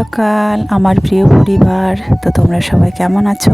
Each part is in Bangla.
সকাল, আমার প্রিয় পরিবার। তো তোমরা সবাই কেমন আছো?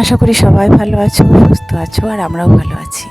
আশা করি সবাই ভালো আছো, সুস্থ আছো, আর আমরাও ভালো আছি।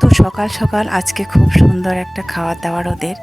তো সকাল সকাল আজকে খুব সুন্দর একটা খাওয়ার দাওয়ার ওদের।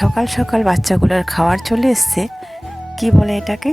সকাল সকাল বাচ্চাগুলোর খাওয়ার চলে এসছে। কি বলে এটাকে?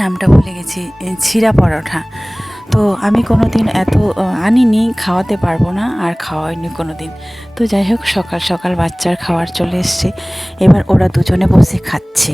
নামটা ভুলে গেছি। ছিঁড়া পরোটা তো আমি কোনো দিন এত আনিনি, খাওয়াতে পারব না, আর খাওয়াইনি কোনো দিন তো যাই হোক সকাল সকাল বাচ্চার খাবার চলে এসছে। এবার ওরা দুজনে বসে খাচ্ছে।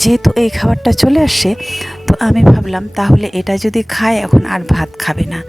যেহেতু এই খাবারটা চলে আসছে তো আমি ভাবলাম, তাহলে এটা যদি খায়, এখন আর ভাত খাবে না।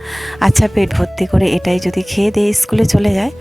আচ্ছা পেট ভর্তি করে এটাই যদি খেয়ে দিয়ে স্কুলে চলে যায়,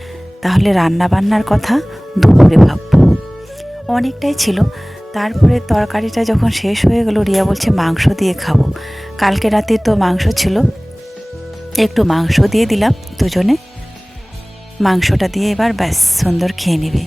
তাহলে রান্না বান্নার কথা দুপুরে ভাববো। অনেকটাই ছিল। তারপরে তরকারিটা যখন শেষ হয়ে গেল, রিয়া বলছে, মাংস দিয়ে খাব। কালকে রাতে তো মাংস ছিল। একটু মাংস দিয়ে দিলাম দুজনে। মাংসটা দিয়ে এবার ব্যাস, সুন্দর খেয়ে নেবে।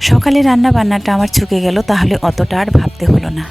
সকালে রান্না বান্নাটা আমার চুকে গেল, তাহলে অতটা আর ভাবতে হলো না।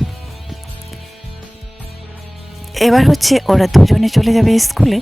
এবার হচ্ছে ওরা দুজনে চলে যাবে স্কুলে,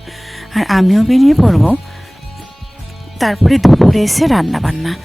আর আমিও বেরিয়ে পড়ব। তারপরে দুপুরে এসে রান্না বান্না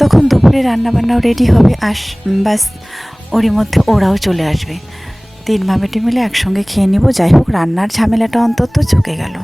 তখন দুপুরে রান্না বান্নাও রেডি হবে, আস বাস ওরই মধ্যে ওরাও চলে আসবে। তিন মামেটি মিলে একসঙ্গে খেয়ে নিব, যাই হোক রান্নার ঝামেলাটা অন্তত চুকে গেল।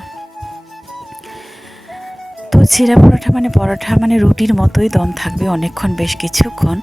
তো ছিঁড়া পরোটা মানে পরোটা মানে রুটির মতোই দম থাকবে অনেকক্ষণ, বেশ কিছুক্ষণ।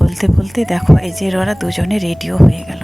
বলতে বলতে দেখো, এই যে ওরা দুজনে রেডিও হয়ে গেল।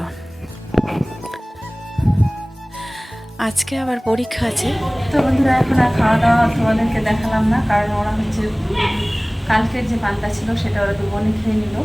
আজকে আবার পরীক্ষা আছে। তো বন্ধুরা, এখন আর খাওয়া দাওয়া তোমাদেরকে দেখালাম না, কারণ ওরা হচ্ছে কালকের যে পান্তা ছিল সেটা ওরা দুবনে খেয়ে নিল।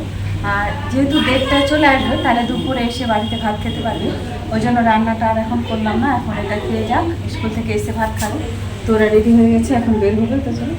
আর যেহেতু ডেটটা চলে আসবে, তাহলে দুপুরে এসে বাড়িতে ভাত খেতে পারবে। ওই জন্য রান্নাটা আর এখন করলাম না, এখন এটা খেয়ে যাক। স্কুল থেকে এসে ভাত খাবে। তো ওরা রেডি হয়ে গেছে, এখন বের হবে, তো চলো।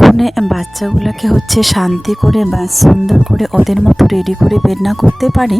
কোনে বাচ্চাগুলোকে হচ্ছে শান্তি করে বা সুন্দর করে ওদের মতো রেডি করে বের না করতে পারি,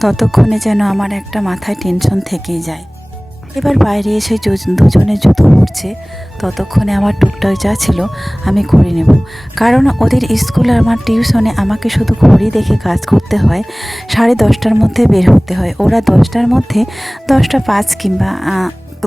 ততক্ষণে যেন আমার একটা মাথায় টেনশন থেকেই যায়। এবার বাইরে এসে দুজনে জুতো পড়ছে ততক্ষণে আমার টুকটাক যা ছিল আমি করে নেব। কারণ ওদের স্কুল আর আমার টিউশনে আমাকে শুধু ঘড়ি দেখে কাজ করতে হয়। সাড়ে দশটার মধ্যে বের হতে হয়। ওরা দশটার মধ্যে দশটা পাঁচ কিংবা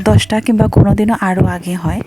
দশটা কিংবা কোনো দিনও আরও আগে হয়।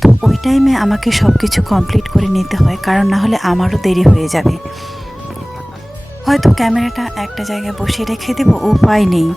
তো ওই টাইমে আমাকে সব কিছু কমপ্লিট করে নিতে হয়। কারণ না হলে আমারও দেরি হয়ে যাবে। হয়তো ক্যামেরাটা একটা জায়গায় বসিয়ে রেখে দেবো, উপায় নেই।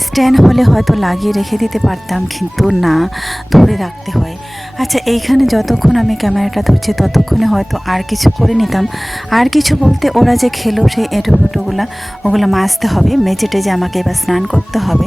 স্ট্যান্ড হলে হয়তো লাগিয়ে রেখে দিতে পারতাম, কিন্তু না, ধরে রাখতে হয়। আচ্ছা এইখানে যতক্ষণ আমি ক্যামেরাটা ধরছি, ততক্ষণে হয়তো আর কিছু করে নিতাম। আর কিছু বলতে ওরা যে খেলো সেই এঁটো ফুটোগুলো, ওগুলো মাজতে হবে মেজে টেজে আমাকে এবার স্নান করতে হবে।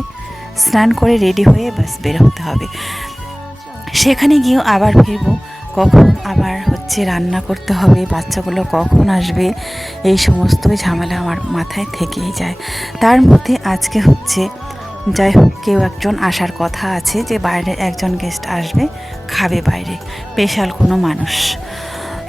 স্নান করে রেডি হয়ে বাস বের হতে হবে। সেখানে গিয়েও আবার ফিরবো। কখন আবার হচ্ছে রান্না করতে হবে, বাচ্চাগুলো কখন আসবে? এই সমস্ত ঝামেলা আমার মাথায় থেকেই যায়। তার মধ্যে আজকে হচ্ছে যাই হোক, কেউ একজন আসার কথা আছে যে বাইরে একজন গেস্ট আসবে, খাবে বাইরে। স্পেশাল কোনো মানুষ।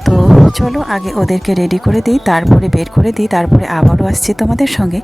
তো চলো আগে ওদেরকে রেডি করে দিই, তারপরে বের করে দিই, তারপরে আবারও আসছি তোমাদের সঙ্গে।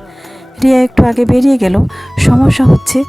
রিয়া একটু আগে বেরিয়ে গেল। সমস্যা হচ্ছে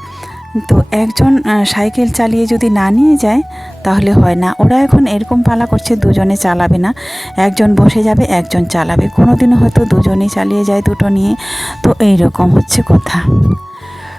তো একজন সাইকেল চালিয়ে যদি না নিয়ে যায়, তাহলে হয় না। ওরা এখন এরকম পালা করছে, দুজনে চালাবে না। একজন বসে যাবে, একজন চালাবে। কোনো দিনও হয়তো দুজনেই চালিয়ে যায় দুটো নিয়ে। তো এই রকম হচ্ছে কথা।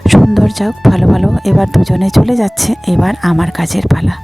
সুন্দর যাক, ভালো ভালো। এবার দুজনে চলে যাচ্ছে। এবার আমার কাজের পালা।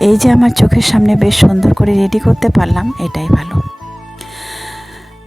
এই যে আমার চোখের সামনে বেশ সুন্দর করে রেডি করতে পারলাম, এটাই ভালো।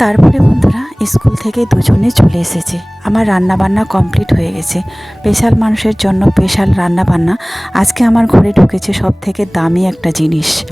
তারপরে বন্ধুরা স্কুল থেকে দুজনে চলে এসেছে। আমার রান্না বান্না কমপ্লিট হয়ে গেছে। স্পেশাল মানুষের জন্য স্পেশাল রান্না বান্না আজকে আমার ঘরে ঢুকেছে সব থেকে দামি একটা জিনিস।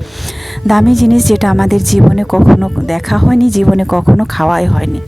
দামি জিনিস যেটা আমাদের জীবনে কখনো দেখা হয়নি, জীবনে কখনো খাওয়াই হয়নি।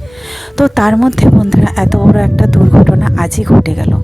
তো তার মধ্যে বন্ধুরা এত বড় একটা দুর্ঘটনা আজই ঘটে গেল।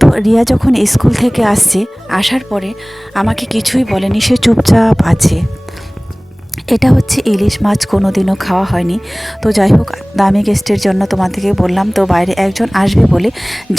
তো রিয়া যখন স্কুল থেকে আসছে, আসার পরে আমাকে কিছুই বলেনি, সে চুপচাপ আছে। এটা হচ্ছে ইলিশ মাছ কোনো দিনও খাওয়া হয়নি। তো যাই হোক, দামি গেস্টের জন্য তোমাদেরকে বললাম, তো বাইরে একজন আসবে বলে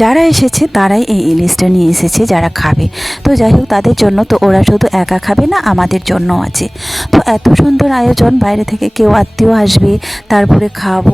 যারা এসেছে তারাই এই ইলিশটা নিয়ে এসেছে, যারা খাবে। তো যাই হোক, তাদের জন্য তো ওরা শুধু একা খাবে না, আমাদের জন্য আছে। তো এত সুন্দর আয়োজন, বাইরে থেকে কেউ আত্মীয় আসবে, তারপরে খাব,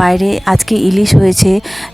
বাইরে আজকে ইলিশ হয়েছে,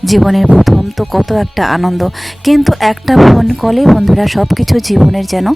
জীবনের প্রথম, তো কত একটা আনন্দ। কিন্তু একটা ফোন কলে বন্ধুরা সব কিছু জীবনের যেন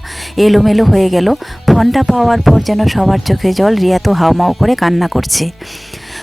এলোমেলো হয়ে গেল। ফোনটা পাওয়ার পর যেন সবার চোখে জল, রিয়া তো হাওমাও করে কান্না করছে।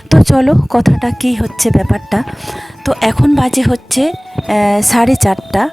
তো চলো, কথাটা কি হচ্ছে ব্যাপারটা? তো এখন বাজে হচ্ছে সাড়ে চারটা।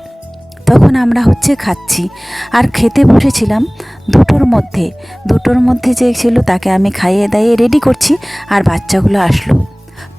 তখন আমরা হচ্ছে খাচ্ছি। আর খেতে বসেছিলাম দুটোর মধ্যে। দুটোর মধ্যে যে ছিল তাকে আমি খাইয়ে দাইয়ে রেডি করছি আর বাচ্চাগুলো আসলো।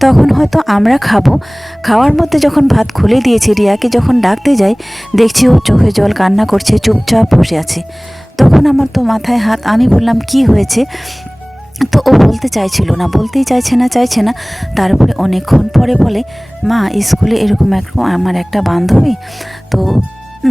তখন হয়তো আমরা খাব। খাওয়ার মধ্যে যখন ভাত খুলে দিয়েছি, রিয়াকে যখন ডাকতে যাই, দেখছি ও চোখে জল, কান্না করছে, চুপচাপ বসে আছে। তখন আমার তো মাথায় হাত, আমি বললাম, কি হয়েছে? তো ও বলতে চাইছিল না, বলতেই চাইছে না চাইছে না। তারপরে অনেকক্ষণ পরে বলে, মা, স্কুলে এরকম একরকম আমার একটা বান্ধবী, তো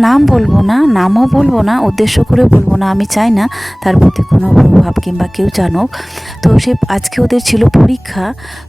নাম বলব না, নামও বলব না, উদ্দেশ্য করে বলব না, আমি চাই না, তার প্রতি কোনো প্রভাব কিংবা কেউ জানুক। তো সে আজকে ওদের ছিল পরীক্ষা,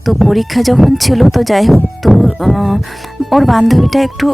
তো পরীক্ষা যখন ছিল, তো যাই হোক, তো ওর বান্ধবীটা একটু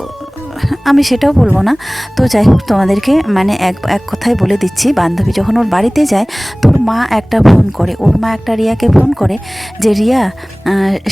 আমি সেটাও বলব না। তো যাই হোক তোমাদেরকে মানে এক এক কথায় বলে দিচ্ছি, বান্ধবী যখন ওর বাড়িতে যায়, তোর মা একটা ফোন করে, ওর মা একটা রিয়াকে ফোন করে যে, রিয়া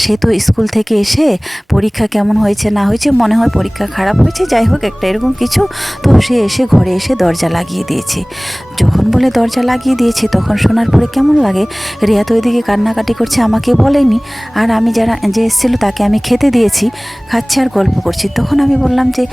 সে তো স্কুল থেকে এসে পরীক্ষা কেমন হয়েছে, না হয়েছে, মনে হয় পরীক্ষা খারাপ হয়েছে, যাই হোক একটা এরকম কিছু। তো সে এসে ঘরে এসে দরজা লাগিয়ে দিয়েছে। যখন বলে দরজা লাগিয়ে দিয়েছি। তখন শোনার পরে কেমন লাগে? রিয়া তো ওইদিকে কান্নাকাটি করছে, আমাকে বলেনি। আর আমি যারা যে এসেছিল তাকে আমি খেতে দিয়েছি, খাচ্ছি আর গল্প করছি। তখন আমি বললাম যে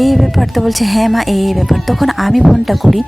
এই ব্যাপার? তো বলছে হ্যাঁ মা, এই ব্যাপার। তখন আমি ফোনটা করি।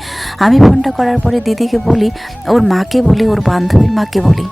আমি ফোনটা করার পরে দিদিকে বলি, ওর মাকে বলি, ওর বান্ধবীর মাকে বলি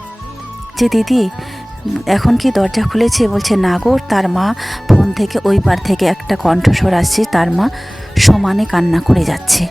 যে, দিদি, এখন কি দরজা খুলেছে? বলছে, না গো, তার মা ফোন থেকে ওই পার থেকে একটা কণ্ঠস্বর আসছে, তার মা সমানে কান্না করে যাচ্ছে।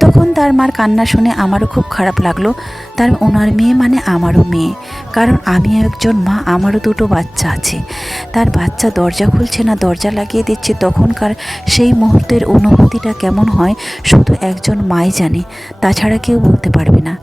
তখন তার মার কান্না শুনে আমারও খুব খারাপ লাগল। তার ওনার মেয়ে মানে আমারও মেয়ে। কারণ আমি একজন মা, আমারও দুটো বাচ্চা আছে। তার বাচ্চা দরজা খুলছে না, দরজা লাগিয়ে দিচ্ছে। তখনকার সেই মুহূর্তের অনুভূতিটা কেমন হয়, শুধু একজন মাই জানে। তাছাড়া কেউ বলতে পারবে না।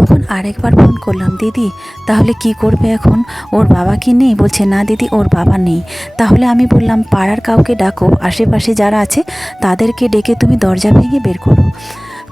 তখন আরেকবার ফোন করলাম, দিদি, তাহলে কি করবে এখন? ওর বাবা কি নেই? বলছে, না দিদি, ওর বাবা নেই। তাহলে আমি বললাম, পাড়ার কাউকে ডাকো, আশেপাশে যারা আছে তাদেরকে ডেকে তুমি দরজা ভেঙে বের করো।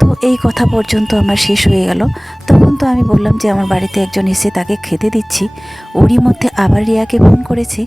তো এই কথা পর্যন্ত আমার শেষ হয়ে গেল। তখন তো আমি বললাম যে, আমার বাড়িতে একজন এসে তাকে খেতে দিচ্ছি। ওরই মধ্যে আবার রিয়াকে ফোন করেছে।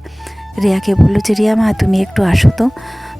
রিয়াকে বলল যে, রিয়া মা, তুমি একটু আসো তো।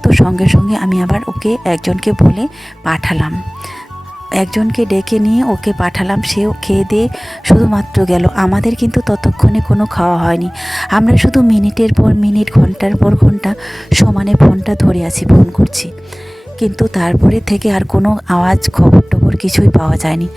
তো সঙ্গে সঙ্গে আমি আবার ওকে একজনকে বলে পাঠালাম। একজনকে ডেকে নিয়ে ওকে পাঠালাম, সেও খেয়ে দিয়ে শুধুমাত্র গেল। আমাদের কিন্তু ততক্ষণে কোনো খাওয়া হয়নি। আমরা শুধু মিনিটের পর মিনিট, ঘণ্টার পর ঘণ্টা সমানে ফোনটা ধরে আছি, ফোন করছি। কিন্তু তারপরে থেকে আর কোনো আওয়াজ খবর টবর কিছুই পাওয়া যায়নি।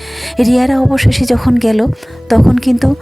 রিয়ারা অবশেষে যখন গেল, তখন কিন্তু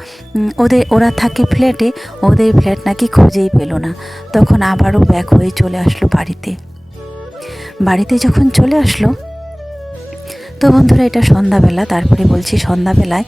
ওদের, ওরা থাকে ফ্ল্যাটে, ওদের ফ্ল্যাট নাকি খুঁজেই পেল না। তখন আবারও ব্যাক হয়ে চলে আসলো বাড়িতে। বাড়িতে যখন চলে আসলো তো বন্ধুরা, এটা সন্ধ্যাবেলা, তারপরে বলছি সন্ধ্যাবেলায়।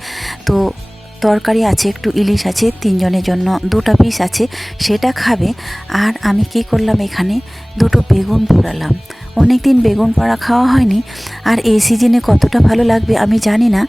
তো তরকারি আছে, একটু ইলিশ আছে, তিনজনের জন্য দুটো পিস আছে, সেটা খাবে। আর আমি কি করলাম এখানে? দুটো বেগুন পোড়ালাম। অনেক দিন বেগুন পোড়া খাওয়া হয়নি। আর এই সিজনে কতটা ভালো লাগবে আমি জানি না।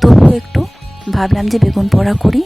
তবুও একটু ভাবলাম যে বেগুন পোড়া করি,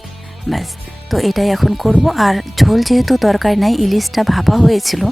ব্যাস। তো এটাই এখন করব। আর ঝোল যেহেতু তরকারি নাই, ইলিশটা ভাপা হয়েছিল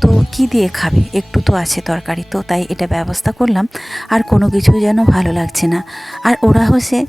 তো কি দিয়ে খাবে? একটু তো আছে তরকারি, তো তাই এটা ব্যবস্থা করলাম। আর কোনো কিছুই যেন ভালো লাগছে না। আর ওরা হচ্ছে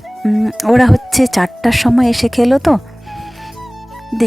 ওরা হচ্ছে চারটার সময় এসে খেলো তো।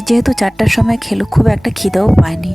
যেহেতু চারটার সময় খেলো, খুব একটা খিদেও পায়নি।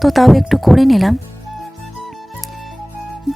তো তাও একটু করে নিলাম।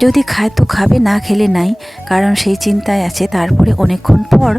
যদি খায় তো খাবে, না খেলে নাই। কারণ সেই চিন্তায় আছে। তারপরে অনেকক্ষণ পর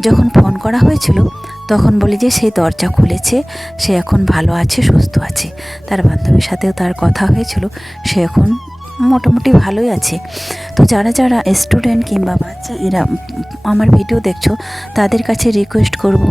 যখন ফোন করা হয়েছিল তখন বলি যে, সেই দরজা খুলেছে, সে এখন ভালো আছে, সুস্থ আছে। তার বান্ধবীর সাথেও তার কথা হয়েছিল, সে এখন মোটামুটি ভালোই আছে। তো যারা যারা স্টুডেন্ট কিংবা বাচ্চা, এরা আমার ভিডিও দেখছ, তাদের কাছে রিকোয়েস্ট করব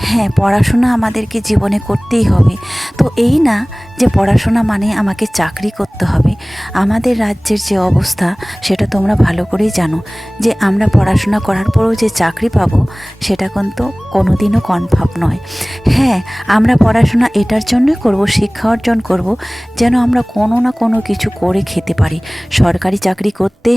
হ্যাঁ পড়াশোনা আমাদেরকে জীবনে করতেই হবে। তো এই না যে পড়াশোনা মানে আমাকে চাকরি করতে হবে। আমাদের রাজ্যের যে অবস্থা, সেটা তোমরা ভালো করেই জানো। যে আমরা পড়াশোনা করার পরেও যে চাকরি পাবো, সেটা কিন্তু কোনোদিনও কনফার্ম নয়। হ্যাঁ আমরা পড়াশোনা এটার জন্যই করব, শিক্ষা অর্জন করব, যেন আমরা কোনো না কোনো কিছু করে খেতে পারি। সরকারি চাকরি করতেই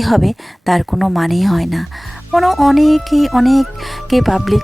হবে, তার কোনো মানেই হয় না। কোনো অনেকেই অনেকে পাবলিক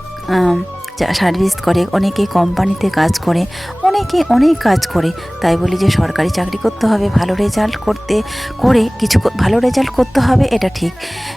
সার্ভিস করে, অনেকে কোম্পানিতে কাজ করে, অনেকে অনেক কাজ করে। তাই বলি যে সরকারি চাকরি করতে হবে, ভালো রেজাল্ট করতে, করে কিছু ভালো রেজাল্ট করতে হবে, এটা ঠিক।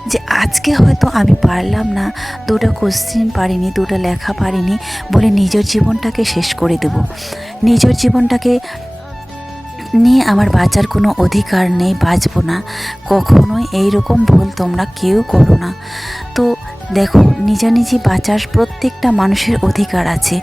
যে আজকে হয়তো আমি পারলাম না, দুটো কোশ্চিন পারিনি, দুটো লেখা পারিনি, বলে নিজের জীবনটাকে শেষ করে দেব। নিজের জীবনটাকে নিয়ে আমার বাঁচার কোনো অধিকার নেই, বাঁচবো না। কখনোই এইরকম ভুল তোমরা কেউ করো না। তো দেখো নিজে নিজে বাঁচার প্রত্যেকটা মানুষের অধিকার আছে।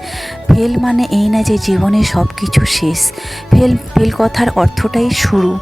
ফেল মানে এই না যে জীবনে সব কিছু শেষ। ফেল ফেল কথার অর্থটাই শুরু।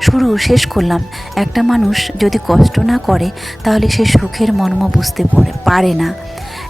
শুরু, শেষ করলাম। একটা মানুষ যদি কষ্ট না করে, তাহলে সে সুখের মর্ম বুঝতে পড়ে, পারে না।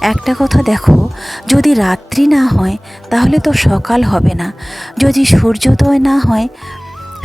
একটা কথা দেখো, যদি রাত্রি না হয়, তাহলে তো সকাল হবে না। যদি সূর্যোদয় না হয়,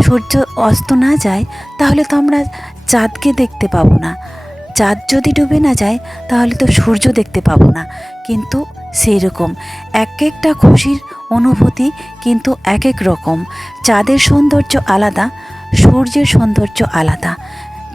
সূর্য অস্ত না যায়, তাহলে তো আমরা চাঁদকে দেখতে পাবো না। চাঁদ যদি ডুবে না যায়, তাহলে তো সূর্য দেখতে পাবো না। কিন্তু সেই রকম এক একটা খুশির অনুভূতি কিন্তু এক এক রকম। চাঁদের সৌন্দর্য আলাদা, সূর্যের সৌন্দর্য আলাদা।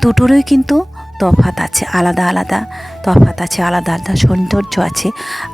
দুটোরই কিন্তু তফাত আছে, আলাদা আলাদা তফাত আছে, আলাদা আলাদা সৌন্দর্য আছে,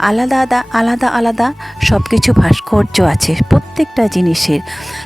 আলাদা আলাদা আলাদা আলাদা সব কিছু ভাস্কর্য আছে প্রত্যেকটা জিনিসের।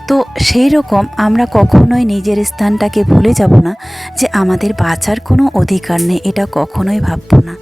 তো সেই রকম আমরা কখনোই নিজের স্থানটাকে ভুলে যাব না যে আমাদের বাঁচার কোনো অধিকার নেই, এটা কখনোই ভাববো না।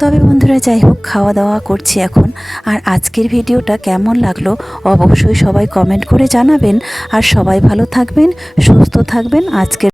তবে বন্ধুরা যাই হোক, খাওয়া দাওয়া করছি এখন। আর আজকের ভিডিওটা কেমন লাগল অবশ্যই সবাই কমেন্ট করে জানাবেন। আর সবাই ভালো থাকবেন, সুস্থ থাকবেন। আজকের